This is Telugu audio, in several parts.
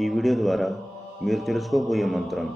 ఈ వీడియో ద్వారా మీరు తెలుసుకోబోయే మంత్రం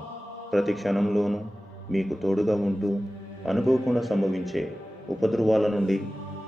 ప్రతి క్షణంలోనూ మీకు తోడుగా ఉంటూ అనుకోకుండా సంభవించే ఉపద్రవాల నుండి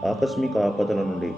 ఆకస్మిక ఆపదల నుండి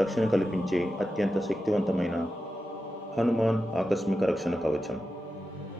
రక్షణ కల్పించే అత్యంత శక్తివంతమైన హనుమాన్ ఆకస్మిక రక్షణ కవచం.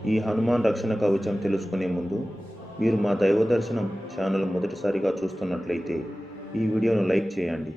ఈ హనుమాన్ రక్షణ కవచం తెలుసుకునే ముందు మీరు మా దైవ దర్శనం ఛానల్ మొదటిసారిగా చూస్తున్నట్లయితే ఈ వీడియోను లైక్ చేయండి.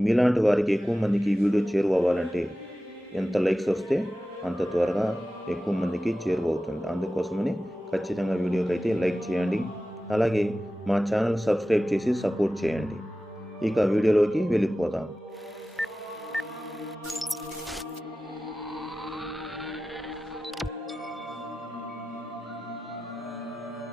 మీలాంటి వారికి ఎక్కువ మందికి ఈ వీడియో చేరువవ్వాలంటే ఎంత లైక్స్ వస్తే అంత త్వరగా ఎక్కువ మందికి చేరువవుతుంది. అందుకోసమని ఖచ్చితంగా వీడియోకి అయితే లైక్ చేయండి. అలాగే మా ఛానల్ సబ్స్క్రైబ్ చేసి సపోర్ట్ చేయండి. ఇక వీడియోలోకి వెళ్ళిపోదాం.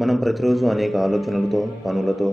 మనం ప్రతిరోజు అనేక ఆలోచనలతో పనులతో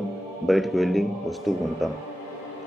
బయటికి వెళ్ళి వస్తూ ఉంటాం.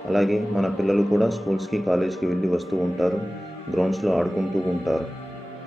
అలాగే మన పిల్లలు కూడా స్కూల్స్కి కాలేజ్కి వెళ్ళి వస్తూ ఉంటారు గ్రౌండ్స్లో ఆడుకుంటూ ఉంటారు.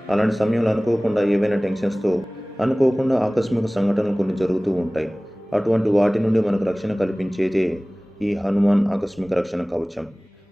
అలాంటి సమయంలో అనుకోకుండా ఏవైనా టెన్షన్స్తో అనుకోకుండా ఆకస్మిక సంఘటనలు కొన్ని జరుగుతూ ఉంటాయి. అటువంటి వాటి నుండి మనకు రక్షణ కల్పించేదే ఈ హనుమాన్ ఆకస్మిక రక్షణ కవచం.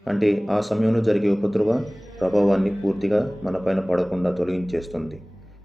అంటే ఆ సమయంలో జరిగే ఉపద్రవ ప్రభావాన్ని పూర్తిగా మనపైన పడకుండా తొలగించేస్తుంది.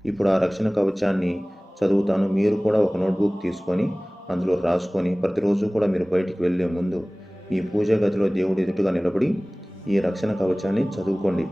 ఇప్పుడు ఆ రక్షణ కవచాన్ని చదువుతాను మీరు కూడా ఒక నోట్బుక్ తీసుకొని అందులో రాసుకొని ప్రతిరోజు కూడా మీరు బయటికి వెళ్ళే ముందు మీ పూజా గదిలో దేవుడు ఎదుటిగా నిలబడి ఈ రక్షణ కవచాన్ని చదువుకోండి.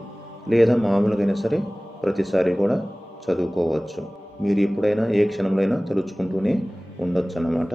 లేదా మామూలుగైనా సరే ప్రతిసారి కూడా చదువుకోవచ్చు. మీరు ఎప్పుడైనా ఏ క్షణంలో తలుచుకుంటూనే ఉండొచ్చు అన్నమాట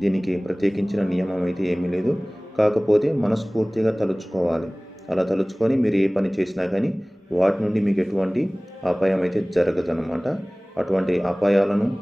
దీనికి ప్రత్యేకించిన నియమం అయితే ఏమీ లేదు. కాకపోతే మనస్ఫూర్తిగా తలుచుకోవాలి. అలా తలుచుకొని మీరు ఏ పని చేసినా కానీ వాటి నుండి మీకు ఎటువంటి అపాయం అయితే జరగదు అనమాట అటువంటి అపాయాలను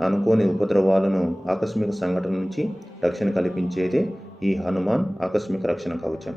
అనుకోని ఉపద్రవాలను ఆకస్మిక సంఘటన నుంచి రక్షణ కల్పించేదే ఈ హనుమాన్ ఆకస్మిక రక్షణ కవచం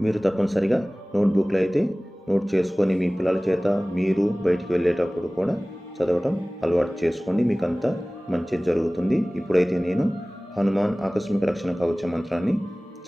మీరు తప్పనిసరిగా నోట్బుక్లో అయితే నోట్ చేసుకొని మీ పిల్లల చేత మీరు బయటికి వెళ్ళేటప్పుడు కూడా చదవటం అలవాటు చేసుకోండి. మీకు అంతా మంచి జరుగుతుంది. ఇప్పుడైతే నేను హనుమాన్ ఆకస్మిక రక్షణ కవచ మంత్రాన్ని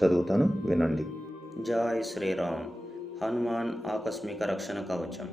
చదువుతాను. వినండి. జై శ్రీరామ్. హనుమాన్ ఆకస్మిక రక్షణ కవచం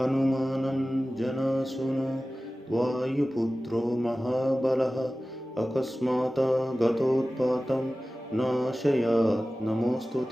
హనుమానం జనాసును వాయుపుత్రో మహాబల. అకస్మాత్ గతోత్పాతం నాశయాత్ నమోస్తు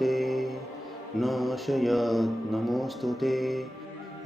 నాశయాత్ నమోస్తు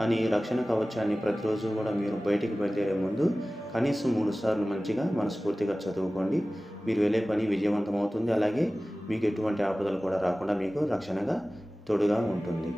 అని రక్షణ కవచాన్ని ప్రతిరోజు కూడా మీరు బయటికి బయలుదేరే ముందు కనీసం మూడు సార్లు మంచిగా మనస్ఫూర్తిగా చదువుకోండి. మీరు వెళ్ళే పని విజయవంతం అవుతుంది అలాగే మీకు ఎటువంటి ఆపదలు కూడా రాకుండా మీకు రక్షణగా తోడుగా ఉంటుంది.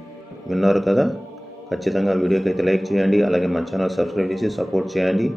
విన్నారు కదా? ఖచ్చితంగా వీడియోకి అయితే లైక్ చేయండి. అలాగే మా ఛానల్ సబ్స్క్రైబ్ చేసి సపోర్ట్ చేయండి.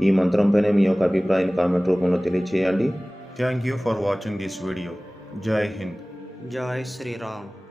ఈ మంత్రంపైనే మీ యొక్క అభిప్రాయాన్ని కామెంట్ రూపంలో తెలియచేయండి. Thank you for watching this video. Jai Hind. Jai Sri Ram.